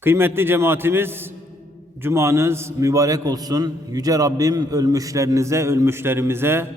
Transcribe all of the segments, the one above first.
Kıymetli cemaatimiz, Cumanız mübarek olsun. Yüce Rabbim ölmüşlerinize, ölmüşlerimize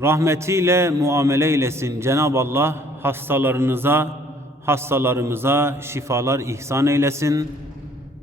rahmetiyle muamele eylesin. Cenab-ı Allah hastalarınıza, hastalarımıza şifalar ihsan eylesin.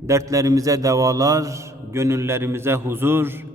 Dertlerimize devalar, gönüllerimize huzur,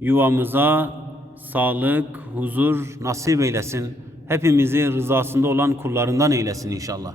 yuvamıza sağlık, huzur nasip eylesin. Hepimizi rızasında olan kullarından eylesin inşallah.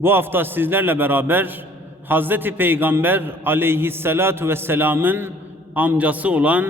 Bu hafta sizlerle beraber Hazreti Peygamber aleyhissalatu vesselamın amcası olan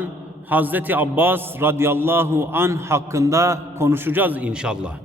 Hazreti Abbas radıyallahu an hakkında konuşacağız inşallah.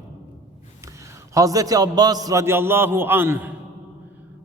Hazreti Abbas radıyallahu an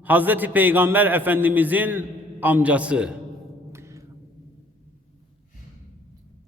Hazreti Peygamber Efendimizin amcası.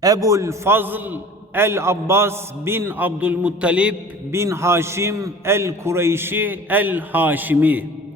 Ebul Fazl el Abbas bin Abdülmuttalib bin Haşim el Kureyşi el Haşimi.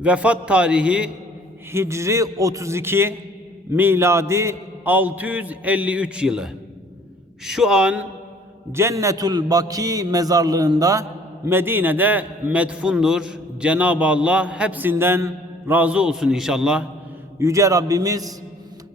Vefat tarihi Hicri 32, miladi 653 yılı. Şu an Cennetul Baki mezarlığında Medine'de medfundur. Cenab-ı Allah hepsinden razı olsun inşallah. Yüce Rabbimiz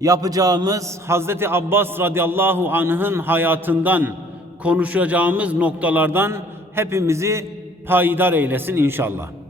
yapacağımız Hazreti Abbas radıyallahu anh'ın hayatından konuşacağımız noktalardan hepimizi payidar eylesin inşallah.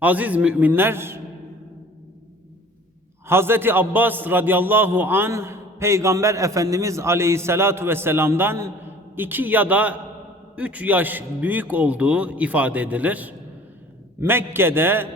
Aziz müminler, Hazreti Abbas radıyallahu an Peygamber Efendimiz aleyhissalatu vesselam'dan iki ya da üç yaş büyük olduğu ifade edilir. Mekke'de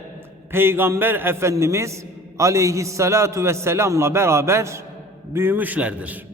Peygamber Efendimiz aleyhissalatu vesselamla beraber büyümüşlerdir.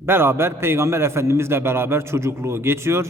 Beraber Peygamber Efendimizle beraber çocukluğu geçiyor.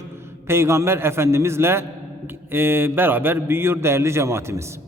Peygamber Efendimizle e, beraber büyüyor değerli cemaatimiz.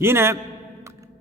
Yine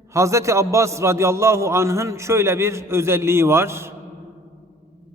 Hazreti Abbas radıyallahu anh'ın şöyle bir özelliği var.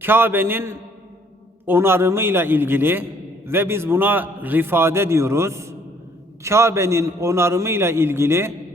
Kabe'nin onarımıyla ilgili ve biz buna rifade diyoruz. Kabe'nin onarımıyla ilgili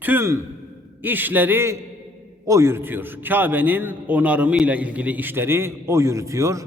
tüm işleri o yürütüyor. Kabe'nin onarımıyla ilgili işleri o yürütüyor.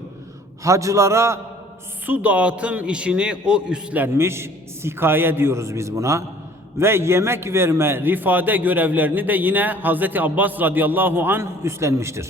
Hacılara su dağıtım işini o üstlenmiş. Sikaye diyoruz biz buna. Ve yemek verme, rifade görevlerini de yine Hazreti Abbas radıyallahu an üstlenmiştir.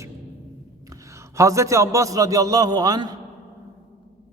Hazreti Abbas radıyallahu an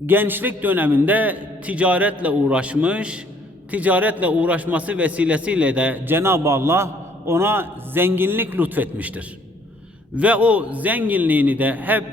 gençlik döneminde ticaretle uğraşmış. Ticaretle uğraşması vesilesiyle de Cenab-ı Allah ona zenginlik lütfetmiştir. Ve o zenginliğini de hep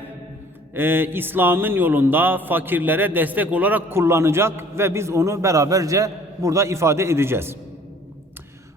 e, İslam'ın yolunda fakirlere destek olarak kullanacak ve biz onu beraberce burada ifade edeceğiz.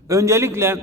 Öncelikle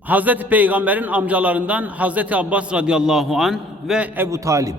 Hazreti Peygamber'in amcalarından Hazreti Abbas radıyallahu an ve Ebu Talip.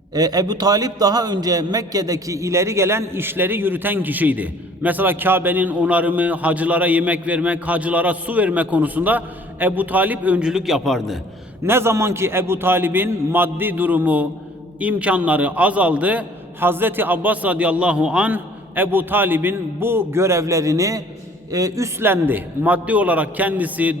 Ee, Ebu Talip daha önce Mekke'deki ileri gelen işleri yürüten kişiydi. Mesela Kabe'nin onarımı, hacılara yemek vermek, hacılara su verme konusunda Ebu Talip öncülük yapardı. Ne zaman ki Ebu Talib'in maddi durumu, imkanları azaldı, Hazreti Abbas radıyallahu an Ebu Talib'in bu görevlerini e, üstlendi. Maddi olarak kendisi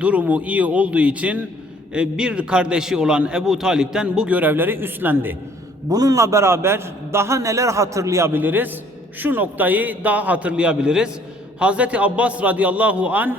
durumu iyi olduğu için e, bir kardeşi olan Ebu Talip'ten bu görevleri üstlendi. Bununla beraber daha neler hatırlayabiliriz? Şu noktayı daha hatırlayabiliriz. Hazreti Abbas radıyallahu an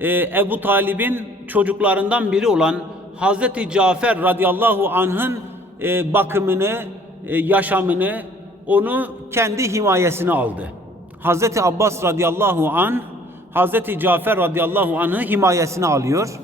e, Ebu Talib'in çocuklarından biri olan Hazreti Cafer radıyallahu anh'ın e, bakımını, e, yaşamını onu kendi himayesine aldı. Hazreti Abbas radıyallahu an Hazreti Cafer radıyallahu anh'ı himayesine alıyor.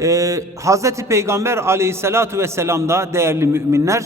Ee, Hazreti Peygamber aleyhissalatu vesselam'da değerli müminler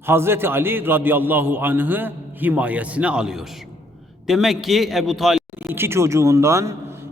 Hazreti Ali radıyallahu anh'ı himayesine alıyor. Demek ki Ebu Talib iki çocuğundan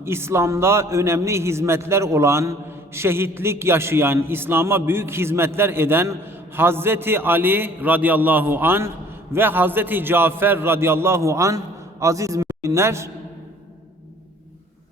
İslam'da önemli hizmetler olan, şehitlik yaşayan, İslam'a büyük hizmetler eden Hazreti Ali radıyallahu an ve Hazreti Cafer radıyallahu an aziz müminler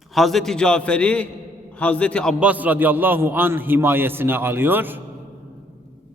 Hazreti Cafer'i Hazreti Abbas radıyallahu an himayesine alıyor.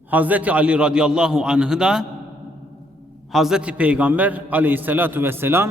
Hazreti Ali radıyallahu anh'ı da Hazreti Peygamber aleyhissalatu vesselam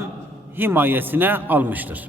himayesine almıştır.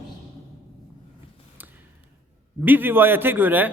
Bir rivayete göre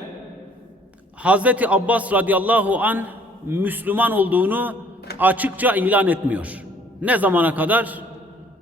Hazreti Abbas radıyallahu an Müslüman olduğunu açıkça ilan etmiyor. Ne zamana kadar?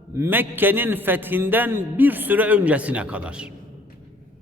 Mekke'nin fethinden bir süre öncesine kadar.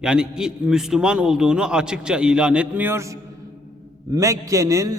Yani Müslüman olduğunu açıkça ilan etmiyor. Mekke'nin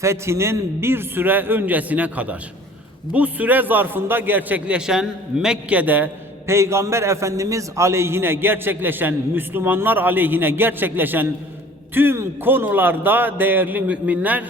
fethinin bir süre öncesine kadar. Bu süre zarfında gerçekleşen Mekke'de Peygamber Efendimiz aleyhine gerçekleşen, Müslümanlar aleyhine gerçekleşen tüm konularda değerli müminler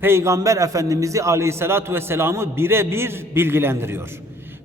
Peygamber Efendimiz'i aleyhissalatu vesselam'ı birebir bilgilendiriyor.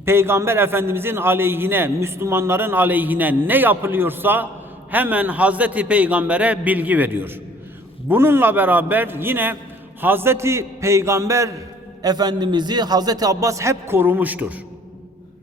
Peygamber Efendimizin aleyhine, Müslümanların aleyhine ne yapılıyorsa hemen Hazreti Peygamber'e bilgi veriyor. Bununla beraber yine Hazreti Peygamber Efendimiz'i Hazreti Abbas hep korumuştur.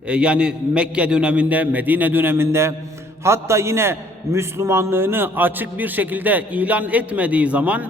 E, yani Mekke döneminde, Medine döneminde hatta yine Müslümanlığını açık bir şekilde ilan etmediği zaman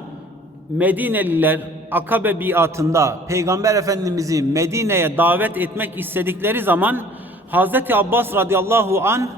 Medineliler Akabe biatında Peygamber Efendimiz'i Medine'ye davet etmek istedikleri zaman Hazreti Abbas radıyallahu an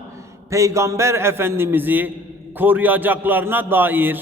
Peygamber Efendimiz'i koruyacaklarına dair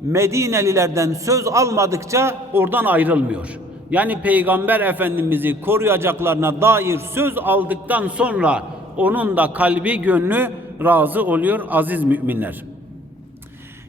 Medinelilerden söz almadıkça oradan ayrılmıyor. Yani Peygamber Efendimiz'i koruyacaklarına dair söz aldıktan sonra onun da kalbi gönlü razı oluyor aziz müminler.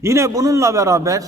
Yine bununla beraber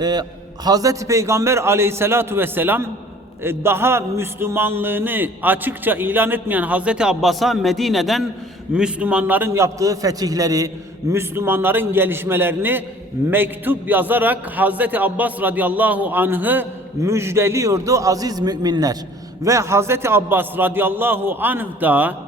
e, Hazreti Peygamber aleyhissalatu vesselam e, daha Müslümanlığını açıkça ilan etmeyen Hazreti Abbas'a Medine'den Müslümanların yaptığı fetihleri, Müslümanların gelişmelerini mektup yazarak Hazreti Abbas radıyallahu anh'ı müjdeliyordu aziz müminler. Ve Hazreti Abbas radıyallahu anh da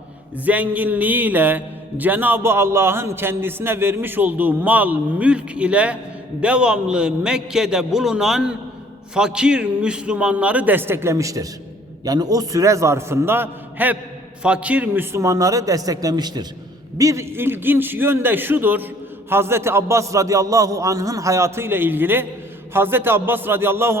zenginliğiyle Cenab-ı Allah'ın kendisine vermiş olduğu mal, mülk ile devamlı Mekke'de bulunan fakir Müslümanları desteklemiştir. Yani o süre zarfında hep fakir Müslümanları desteklemiştir. Bir ilginç yön de şudur. Hazreti Abbas radıyallahu anh'ın hayatıyla ilgili Hazreti Abbas radıyallahu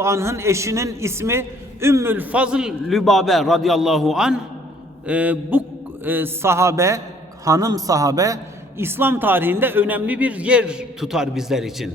anh'ın eşinin ismi Ümmül Fazıl Lübabe radıyallahu anh e, bu e, sahabe, hanım sahabe İslam tarihinde önemli bir yer tutar bizler için.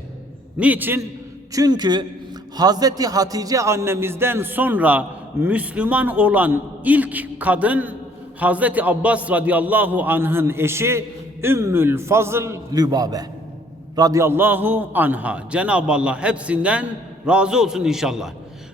Niçin? Çünkü Hazreti Hatice annemizden sonra Müslüman olan ilk kadın Hazreti Abbas radıyallahu anh'ın eşi Ümmül Fazıl Lübabe radıyallahu anha. Cenab-ı Allah hepsinden razı olsun inşallah.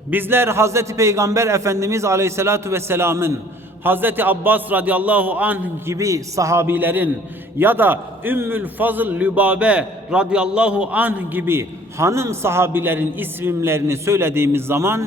Bizler Hazreti Peygamber Efendimiz Aleyhisselatu Vesselam'ın Hazreti Abbas radıyallahu anh gibi sahabilerin ya da Ümmül Fazıl Lübabe radıyallahu anh gibi hanım sahabilerin isimlerini söylediğimiz zaman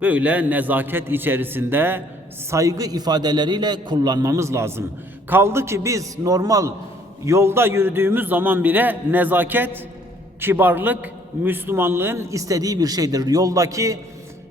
böyle nezaket içerisinde saygı ifadeleriyle kullanmamız lazım. Kaldı ki biz normal yolda yürüdüğümüz zaman bile nezaket, kibarlık Müslümanlığın istediği bir şeydir. Yoldaki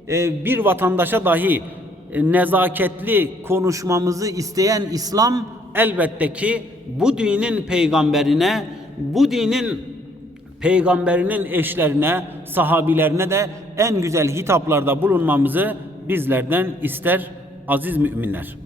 e, bir vatandaşa dahi e, nezaketli konuşmamızı isteyen İslam elbette ki bu dinin peygamberine, bu dinin peygamberinin eşlerine, sahabilerine de en güzel hitaplarda bulunmamızı bizlerden ister aziz müminler.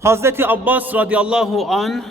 Hazreti Abbas radıyallahu an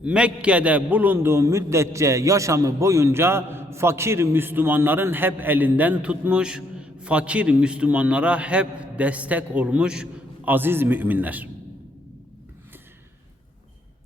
Mekke'de bulunduğu müddetçe yaşamı boyunca fakir Müslümanların hep elinden tutmuş, fakir Müslümanlara hep destek olmuş aziz müminler.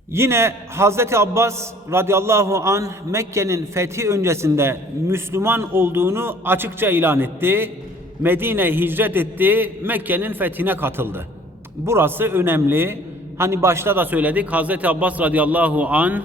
Yine Hazreti Abbas radıyallahu an Mekke'nin fethi öncesinde Müslüman olduğunu açıkça ilan etti. Medine hicret etti, Mekke'nin fethine katıldı. Burası önemli. Hani başta da söyledik Hazreti Abbas radıyallahu an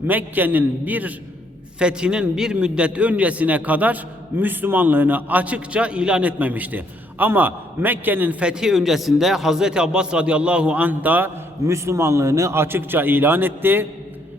Mekke'nin bir fethinin bir müddet öncesine kadar Müslümanlığını açıkça ilan etmemişti. Ama Mekke'nin fethi öncesinde Hazreti Abbas radıyallahu anh da Müslümanlığını açıkça ilan etti.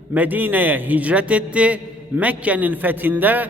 Medine'ye hicret etti. Mekke'nin fethinde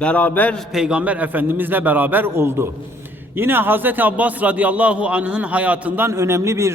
beraber Peygamber Efendimizle beraber oldu. Yine Hazreti Abbas radıyallahu anh'ın hayatından önemli bir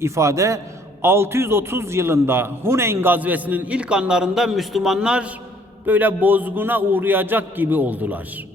ifade 630 yılında Huneyn gazvesinin ilk anlarında Müslümanlar böyle bozguna uğrayacak gibi oldular.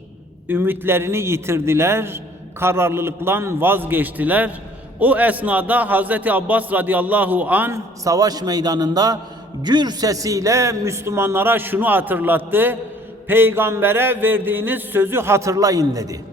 Ümitlerini yitirdiler, kararlılıktan vazgeçtiler. O esnada Hazreti Abbas radıyallahu an savaş meydanında gür sesiyle Müslümanlara şunu hatırlattı. Peygambere verdiğiniz sözü hatırlayın dedi.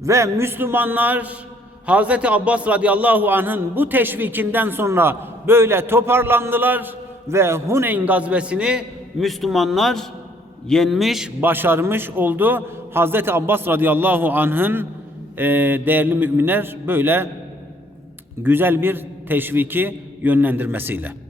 Ve Müslümanlar Hazreti Abbas radıyallahu anh'ın bu teşvikinden sonra böyle toparlandılar ve Huneyn gazvesini Müslümanlar yenmiş, başarmış oldu. Hazreti Abbas radıyallahu anh'ın e, değerli müminler böyle güzel bir teşviki yönlendirmesiyle.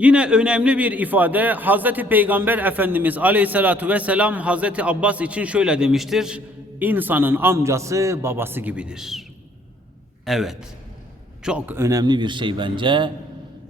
Yine önemli bir ifade Hazreti Peygamber Efendimiz Aleyhisselatu Vesselam Hazreti Abbas için şöyle demiştir. İnsanın amcası babası gibidir. Evet. Çok önemli bir şey bence.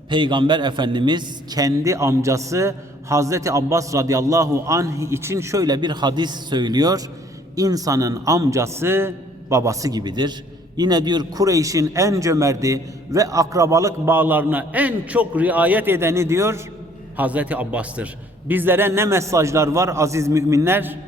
Peygamber Efendimiz kendi amcası Hazreti Abbas radıyallahu anh için şöyle bir hadis söylüyor. İnsanın amcası babası gibidir. Yine diyor Kureyş'in en cömerti ve akrabalık bağlarına en çok riayet edeni diyor Hazreti Abbas'tır. Bizlere ne mesajlar var aziz müminler?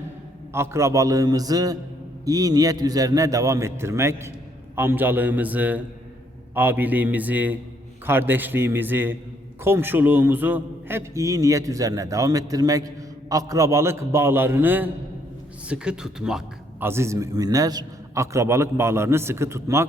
Akrabalığımızı iyi niyet üzerine devam ettirmek, amcalığımızı, abiliğimizi, kardeşliğimizi, komşuluğumuzu hep iyi niyet üzerine devam ettirmek, akrabalık bağlarını sıkı tutmak. Aziz müminler, akrabalık bağlarını sıkı tutmak.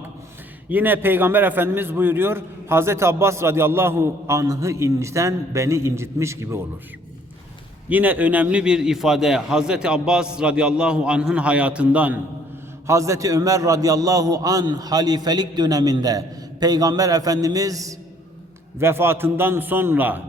Yine Peygamber Efendimiz buyuruyor, Hazreti Abbas radıyallahu anh'ı inciten beni incitmiş gibi olur. Yine önemli bir ifade Hazreti Abbas radıyallahu anh'ın hayatından Hazreti Ömer radıyallahu an halifelik döneminde Peygamber Efendimiz vefatından sonra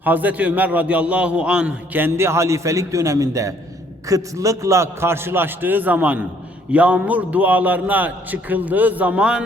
Hazreti Ömer radıyallahu an kendi halifelik döneminde kıtlıkla karşılaştığı zaman yağmur dualarına çıkıldığı zaman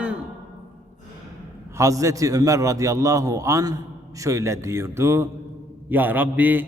Hazreti Ömer radıyallahu an şöyle diyordu. Ya Rabbi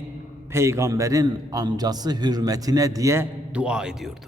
peygamberin amcası hürmetine diye dua ediyordu.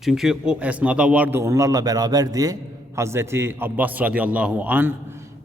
Çünkü o esnada vardı onlarla beraberdi. Hazreti Abbas radıyallahu an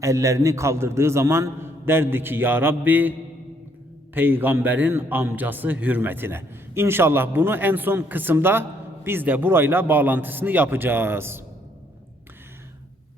ellerini kaldırdığı zaman derdi ki ya Rabbi peygamberin amcası hürmetine. İnşallah bunu en son kısımda biz de burayla bağlantısını yapacağız.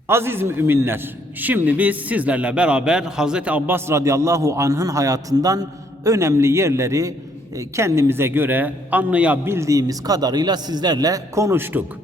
Aziz müminler, şimdi biz sizlerle beraber Hazreti Abbas radıyallahu anh'ın hayatından önemli yerleri e, kendimize göre anlayabildiğimiz kadarıyla sizlerle konuştuk.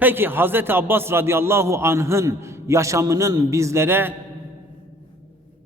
Peki Hazreti Abbas radıyallahu anh'ın yaşamının bizlere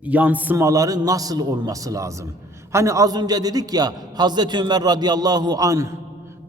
yansımaları nasıl olması lazım? Hani az önce dedik ya Hazreti Ömer radıyallahu anh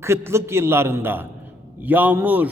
kıtlık yıllarında yağmur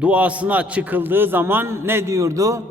duasına çıkıldığı zaman ne diyordu?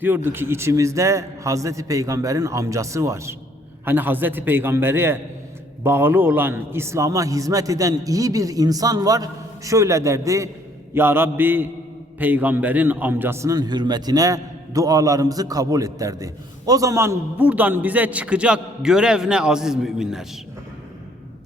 Diyordu ki içimizde Hazreti Peygamber'in amcası var. Hani Hazreti Peygamber'e bağlı olan, İslam'a hizmet eden iyi bir insan var. Şöyle derdi, Ya Rabbi Peygamber'in amcasının hürmetine dualarımızı kabul et derdi. O zaman buradan bize çıkacak görev ne aziz müminler?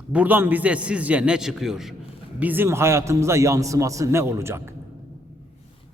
Buradan bize sizce ne çıkıyor? Bizim hayatımıza yansıması ne olacak?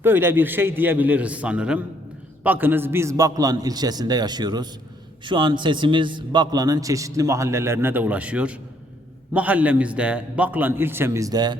Böyle bir şey diyebiliriz sanırım. Bakınız biz Baklan ilçesinde yaşıyoruz. Şu an sesimiz Baklan'ın çeşitli mahallelerine de ulaşıyor. Mahallemizde, Baklan ilçemizde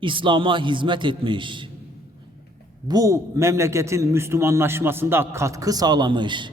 İslam'a hizmet etmiş, bu memleketin Müslümanlaşmasında katkı sağlamış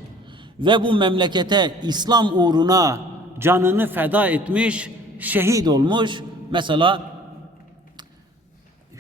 ve bu memlekete İslam uğruna canını feda etmiş, şehit olmuş. Mesela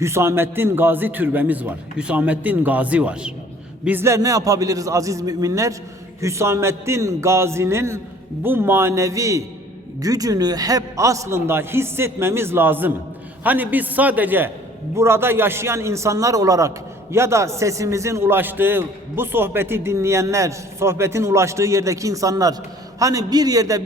Hüsamettin Gazi türbemiz var. Hüsamettin Gazi var. Bizler ne yapabiliriz aziz müminler? Hüsamettin Gazi'nin bu manevi gücünü hep aslında hissetmemiz lazım. Hani biz sadece burada yaşayan insanlar olarak ya da sesimizin ulaştığı bu sohbeti dinleyenler, sohbetin ulaştığı yerdeki insanlar hani bir yerde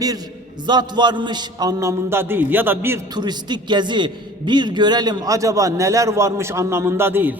bir zat varmış anlamında değil ya da bir turistik gezi bir görelim acaba neler varmış anlamında değil.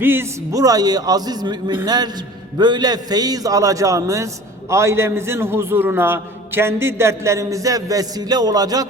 Biz burayı aziz müminler böyle feyiz alacağımız ailemizin huzuruna, kendi dertlerimize vesile olacak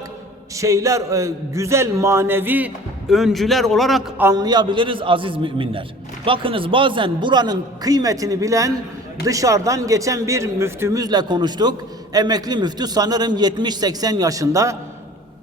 şeyler, e, güzel manevi öncüler olarak anlayabiliriz aziz müminler. Bakınız bazen buranın kıymetini bilen dışarıdan geçen bir müftümüzle konuştuk. Emekli müftü sanırım 70-80 yaşında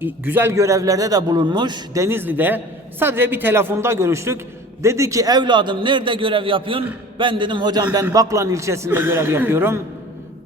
güzel görevlerde de bulunmuş Denizli'de. Sadece bir telefonda görüştük. Dedi ki evladım nerede görev yapıyorsun? Ben dedim hocam ben Baklan ilçesinde görev yapıyorum.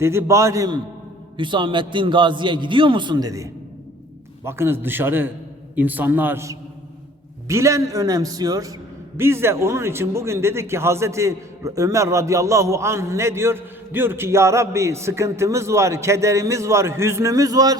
Dedi barim Hüsamettin Gazi'ye gidiyor musun dedi. Bakınız dışarı insanlar bilen önemsiyor. Biz de onun için bugün dedik ki Hazreti Ömer radıyallahu anh ne diyor? Diyor ki ya Rabbi sıkıntımız var, kederimiz var, hüznümüz var.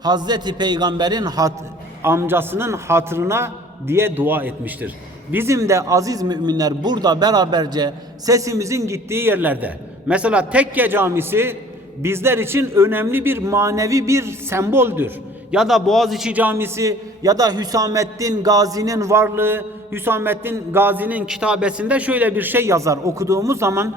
Hazreti Peygamber'in hat, amcasının hatırına diye dua etmiştir. Bizim de aziz müminler burada beraberce sesimizin gittiği yerlerde. Mesela Tekke Camisi bizler için önemli bir manevi bir semboldür ya da Boğaziçi Camisi ya da Hüsamettin Gazi'nin varlığı, Hüsamettin Gazi'nin kitabesinde şöyle bir şey yazar okuduğumuz zaman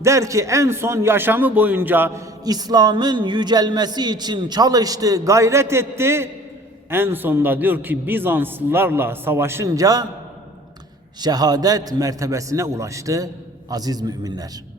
der ki en son yaşamı boyunca İslam'ın yücelmesi için çalıştı, gayret etti. En sonunda diyor ki Bizanslılarla savaşınca şehadet mertebesine ulaştı aziz müminler.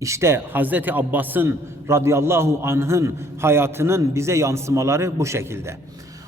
İşte Hazreti Abbas'ın radıyallahu anh'ın hayatının bize yansımaları bu şekilde.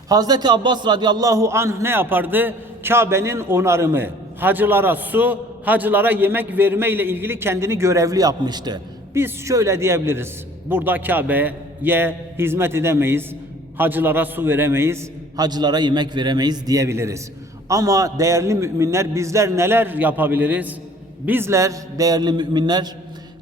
Hazreti Abbas radıyallahu anh ne yapardı? Kabe'nin onarımı, hacılara su, hacılara yemek verme ile ilgili kendini görevli yapmıştı. Biz şöyle diyebiliriz. Burada Kabe'ye hizmet edemeyiz, hacılara su veremeyiz, hacılara yemek veremeyiz diyebiliriz. Ama değerli müminler bizler neler yapabiliriz? Bizler değerli müminler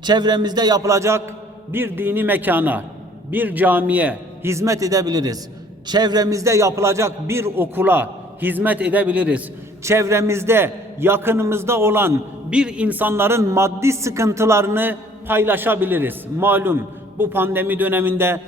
çevremizde yapılacak bir dini mekana, bir camiye hizmet edebiliriz. Çevremizde yapılacak bir okula hizmet edebiliriz. Çevremizde, yakınımızda olan bir insanların maddi sıkıntılarını paylaşabiliriz. Malum bu pandemi döneminde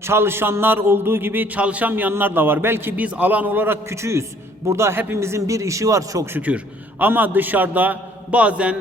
çalışanlar olduğu gibi çalışamayanlar da var. Belki biz alan olarak küçüğüz. Burada hepimizin bir işi var çok şükür. Ama dışarıda bazen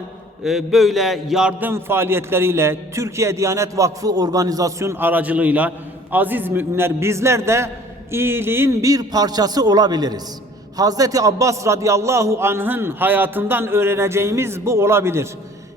böyle yardım faaliyetleriyle Türkiye Diyanet Vakfı organizasyon aracılığıyla aziz müminler bizler de iyiliğin bir parçası olabiliriz. Hazreti Abbas radıyallahu anh'ın hayatından öğreneceğimiz bu olabilir.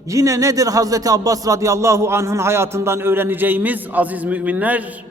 Yine nedir Hazreti Abbas radıyallahu anh'ın hayatından öğreneceğimiz aziz müminler?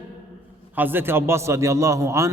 Hazreti Abbas radıyallahu an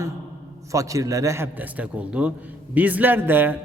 fakirlere hep destek oldu. Bizler de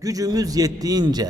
gücümüz yettiğince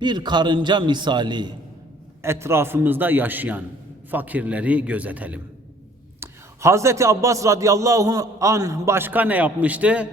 bir karınca misali etrafımızda yaşayan fakirleri gözetelim. Hazreti Abbas radıyallahu an başka ne yapmıştı?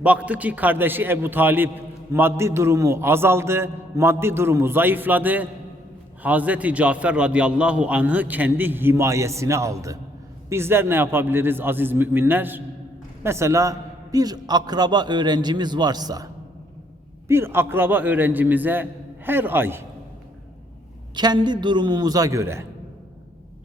Baktı ki kardeşi Ebu Talip maddi durumu azaldı, maddi durumu zayıfladı. Hazreti Cafer radıyallahu anh'ı kendi himayesine aldı. Bizler ne yapabiliriz aziz müminler? Mesela bir akraba öğrencimiz varsa, bir akraba öğrencimize her ay kendi durumumuza göre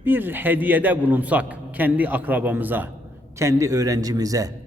bir hediyede bulunsak kendi akrabamıza, kendi öğrencimize.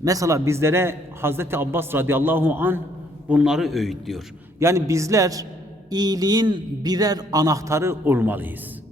Mesela bizlere Hazreti Abbas radıyallahu an bunları öğütlüyor. Yani bizler iyiliğin birer anahtarı olmalıyız.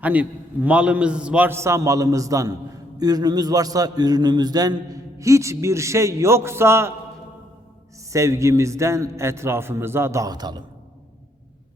Hani malımız varsa malımızdan, ürünümüz varsa ürünümüzden, hiçbir şey yoksa sevgimizden etrafımıza dağıtalım.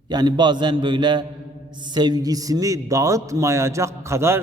Yani bazen böyle sevgisini dağıtmayacak kadar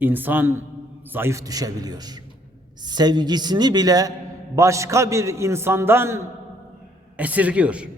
insan zayıf düşebiliyor. Sevgisini bile başka bir insandan esirgiyor.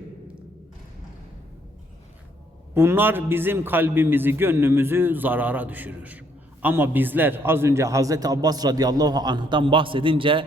Bunlar bizim kalbimizi, gönlümüzü zarara düşürür. Ama bizler az önce Hazreti Abbas radıyallahu anh'tan bahsedince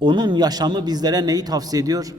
onun yaşamı bizlere neyi tavsiye ediyor?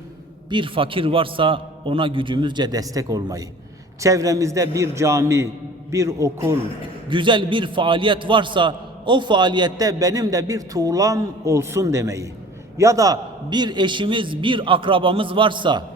Bir fakir varsa ona gücümüzce destek olmayı. Çevremizde bir cami, bir okul, güzel bir faaliyet varsa o faaliyette benim de bir tuğlam olsun demeyi. Ya da bir eşimiz, bir akrabamız varsa,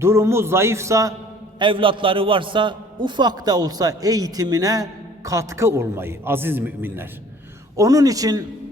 durumu zayıfsa, evlatları varsa ufak da olsa eğitimine katkı olmayı aziz müminler. Onun için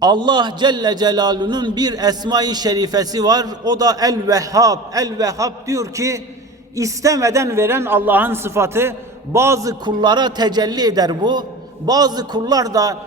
Allah Celle Celaluhu'nun bir esma-i şerifesi var. O da El Vehhab. El Vehhab diyor ki istemeden veren Allah'ın sıfatı. Bazı kullara tecelli eder bu. Bazı kullar da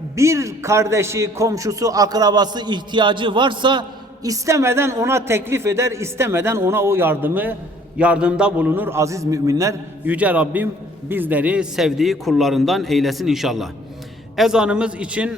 bir kardeşi, komşusu, akrabası ihtiyacı varsa istemeden ona teklif eder, istemeden ona o yardımı yardımda bulunur aziz müminler. Yüce Rabbim bizleri sevdiği kullarından eylesin inşallah. Ezanımız için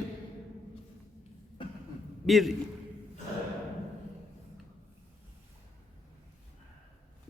bir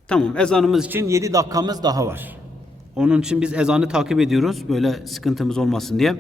Tamam ezanımız için 7 dakikamız daha var. Onun için biz ezanı takip ediyoruz böyle sıkıntımız olmasın diye.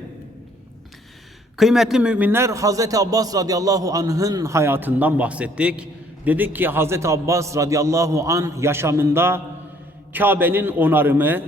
Kıymetli müminler Hazreti Abbas radıyallahu anh'ın hayatından bahsettik. Dedik ki Hazreti Abbas radıyallahu an yaşamında Kabe'nin onarımı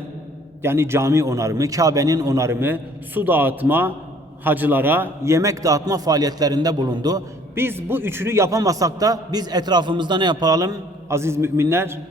yani cami onarımı, Kabe'nin onarımı, su dağıtma hacılara yemek dağıtma faaliyetlerinde bulundu. Biz bu üçünü yapamasak da biz etrafımızda ne yapalım aziz müminler?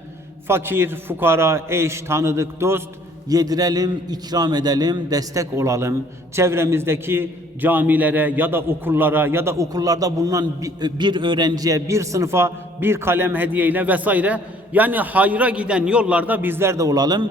Fakir, fukara, eş, tanıdık, dost yedirelim, ikram edelim, destek olalım. Çevremizdeki camilere ya da okullara ya da okullarda bulunan bir- öğrenciye, bir sınıfa bir kalem hediyeyle vesaire yani hayra giden yollarda bizler de olalım.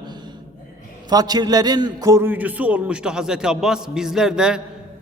Fakirlerin koruyucusu olmuştu Hazreti Abbas. Bizler de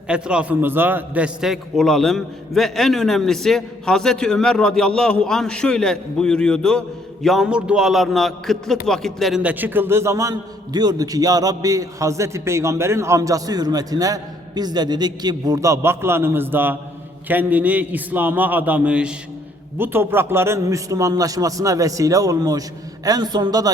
etrafımıza destek olalım ve en önemlisi Hazreti Ömer radıyallahu an şöyle buyuruyordu. Yağmur dualarına kıtlık vakitlerinde çıkıldığı zaman diyordu ki ya Rabbi Hazreti Peygamber'in amcası hürmetine biz de dedik ki burada baklanımızda kendini İslam'a adamış, bu toprakların Müslümanlaşmasına vesile olmuş. En sonda da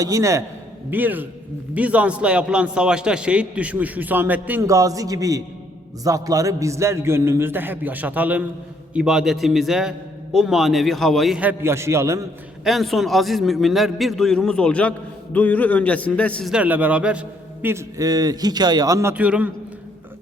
yine bir Bizans'la yapılan savaşta şehit düşmüş Hüsamettin Gazi gibi zatları bizler gönlümüzde hep yaşatalım. İbadetimize o manevi havayı hep yaşayalım. En son aziz müminler bir duyurumuz olacak. Duyuru öncesinde sizlerle beraber bir e, hikaye anlatıyorum.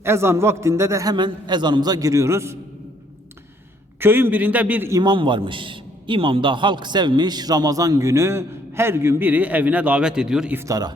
Ezan vaktinde de hemen ezanımıza giriyoruz. Köyün birinde bir imam varmış. İmam da halk sevmiş Ramazan günü her gün biri evine davet ediyor iftara.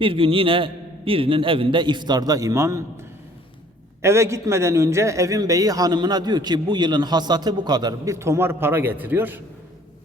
Bir gün yine birinin evinde iftarda imam. Eve gitmeden önce evin beyi hanımına diyor ki bu yılın hasatı bu kadar. Bir tomar para getiriyor.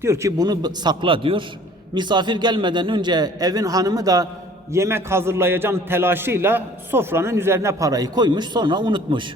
Diyor ki bunu sakla diyor. Misafir gelmeden önce evin hanımı da yemek hazırlayacağım telaşıyla sofranın üzerine parayı koymuş sonra unutmuş.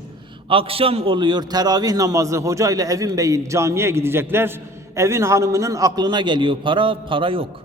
Akşam oluyor teravih namazı hoca ile evin beyi camiye gidecekler. Evin hanımının aklına geliyor para, para yok.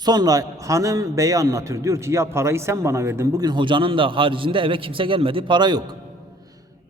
Sonra hanım beyi anlatıyor. Diyor ki ya parayı sen bana verdin. Bugün hocanın da haricinde eve kimse gelmedi. Para yok.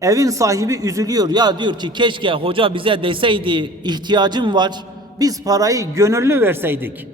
Evin sahibi üzülüyor. Ya diyor ki keşke hoca bize deseydi ihtiyacım var. Biz parayı gönüllü verseydik.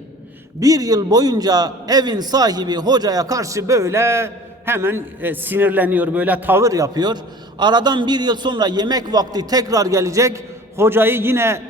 Bir yıl boyunca evin sahibi hocaya karşı böyle hemen e, sinirleniyor. Böyle tavır yapıyor. Aradan bir yıl sonra yemek vakti tekrar gelecek. Hocayı yine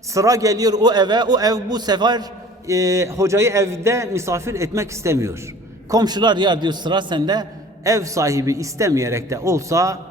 sıra geliyor o eve. O ev bu sefer e, hocayı evde misafir etmek istemiyor. Komşular ya diyor sıra sende. Ev sahibi istemeyerek de olsa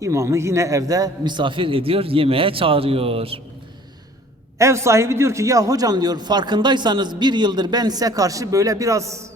imamı yine evde misafir ediyor, yemeğe çağırıyor. Ev sahibi diyor ki ya hocam diyor farkındaysanız bir yıldır ben size karşı böyle biraz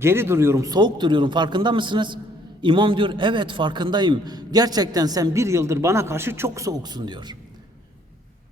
geri duruyorum, soğuk duruyorum farkında mısınız? İmam diyor evet farkındayım. Gerçekten sen bir yıldır bana karşı çok soğuksun diyor.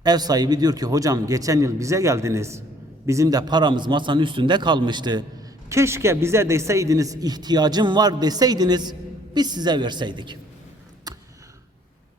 Ev sahibi diyor ki hocam geçen yıl bize geldiniz. Bizim de paramız masanın üstünde kalmıştı. Keşke bize deseydiniz ihtiyacım var deseydiniz biz size verseydik.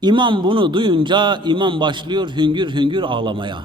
İmam bunu duyunca imam başlıyor hüngür hüngür ağlamaya.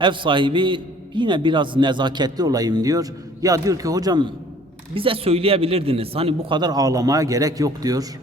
Ev sahibi yine biraz nezaketli olayım diyor. Ya diyor ki hocam bize söyleyebilirdiniz. Hani bu kadar ağlamaya gerek yok diyor.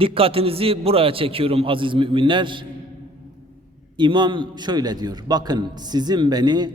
Dikkatinizi buraya çekiyorum aziz müminler. İmam şöyle diyor. Bakın sizin beni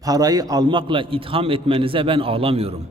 parayı almakla itham etmenize ben ağlamıyorum.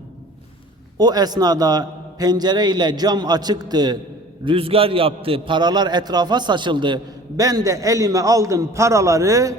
O esnada pencereyle cam açıktı, rüzgar yaptı, paralar etrafa saçıldı. Ben de elime aldım paraları,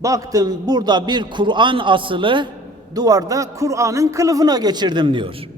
baktım burada bir Kur'an asılı, duvarda Kur'an'ın kılıfına geçirdim diyor.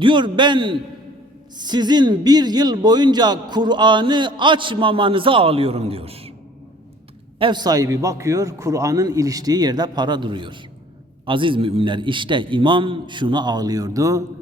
Diyor ben sizin bir yıl boyunca Kur'an'ı açmamanıza ağlıyorum diyor. Ev sahibi bakıyor Kur'an'ın iliştiği yerde para duruyor. Aziz müminler işte imam şunu ağlıyordu.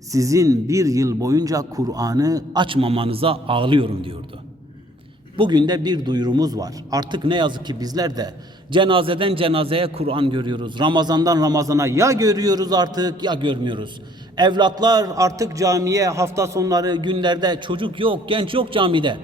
Sizin bir yıl boyunca Kur'an'ı açmamanıza ağlıyorum diyordu. Bugün de bir duyurumuz var. Artık ne yazık ki bizler de cenazeden cenazeye Kur'an görüyoruz. Ramazandan Ramazana ya görüyoruz artık ya görmüyoruz. Evlatlar artık camiye hafta sonları günlerde çocuk yok, genç yok camide.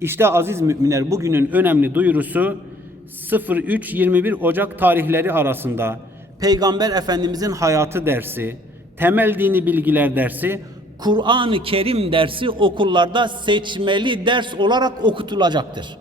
İşte aziz müminler bugünün önemli duyurusu 03-21 Ocak tarihleri arasında Peygamber Efendimizin hayatı dersi, temel dini bilgiler dersi, Kur'an-ı Kerim dersi okullarda seçmeli ders olarak okutulacaktır.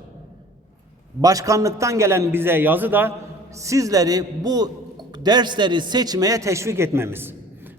başkanlıktan gelen bize yazı da sizleri bu dersleri seçmeye teşvik etmemiz.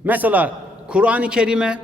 Mesela Kur'an-ı Kerim'e,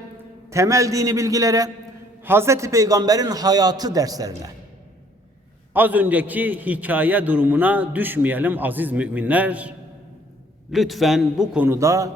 temel dini bilgilere, Hazreti Peygamber'in hayatı derslerine. Az önceki hikaye durumuna düşmeyelim aziz müminler. Lütfen bu konuda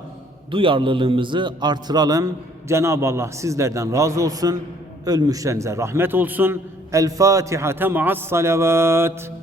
duyarlılığımızı artıralım. Cenab-ı Allah sizlerden razı olsun. Ölmüşlerinize rahmet olsun. El Fatiha ma'as salavat.